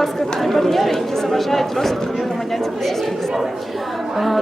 ласка, три бар'єри, які заважають розвитку громадянського суспільства.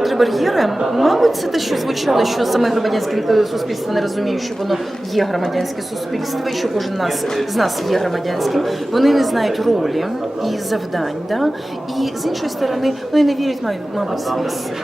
Три бар'єри. Мабуть, це те, що звучало, що саме громадянське е, суспільство не розуміє, що воно є громадянське суспільство, і що кожен нас з нас є громадянським. Вони не знають ролі і завдань. Да? І з іншої сторони, вони не вірять, мабуть, свої сили.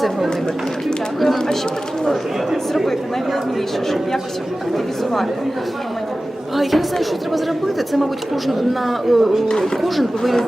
Це головний бар'єр. Дякую. А що потрібно зробити найголовніше, щоб якось активізувати громадян? Я не знаю, що треба зробити. Це, мабуть, кожен на е, е, кожен повинен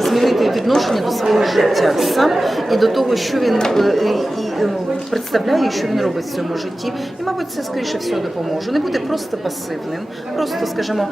змінити відношення до свого життя сам і до того, що він е, і представляє, що він робить в цьому житті. І, мабуть, це скоріше всього допоможе. Не бути просто пасивним, просто, скажімо,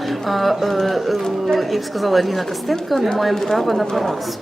як сказала Ліна Костенко, не маємо права на поразку.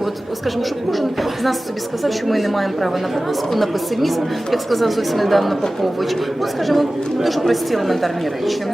От, скажімо, щоб кожен з нас собі сказав, що ми не маємо права на поразку, на песимізм, як сказав зовсім недавно Попович. От скажімо, дуже прості елементарні речі.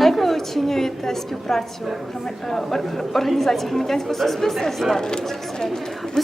А як ви оцінюєте співпрацю е, ор- організацій громадянського суспільства з владою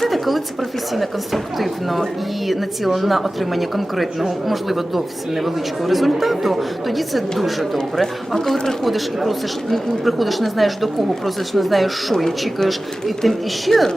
Знаєте, коли це професійно, конструктивно і націлено на отримання конкретного, можливо, зовсім невеличкого результату, тоді це дуже добре. А коли приходиш і просиш, м, м, приходиш, не знаєш до кого, просиш, не знаєш що, і чекаєш, і тим іще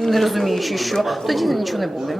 не розуміючи, що тоді нічого не буде.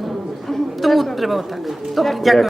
Тому треба отак. Добре, дякую.